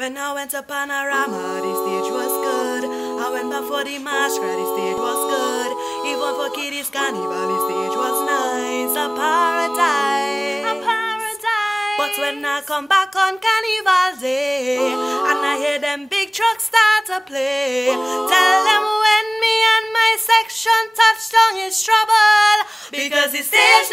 When I went to Panorama, the stage was good. I went back for the masquerade, the stage was good. Even for Kiddies Carnival, the stage was nice. A paradise. A paradise. But when I come back on Carnival Day, and I hear them big trucks start to play, tell them when me and my section touch down is trouble. Because the stage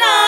not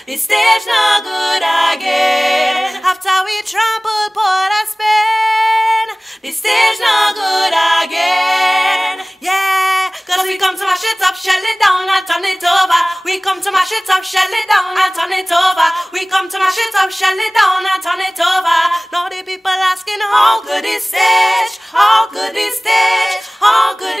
again. The stage not good again. After we trampled Port of Spain, the stage not good again. Yeah, cause we come to mash it up, shell it down and turn it over. We come to mash it up, shell it down and turn it over. We come to mash it up, shell it down and turn it over. Now the people asking how good is stage, how good is stage, how good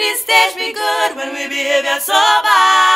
is stage be good when we behave so bad.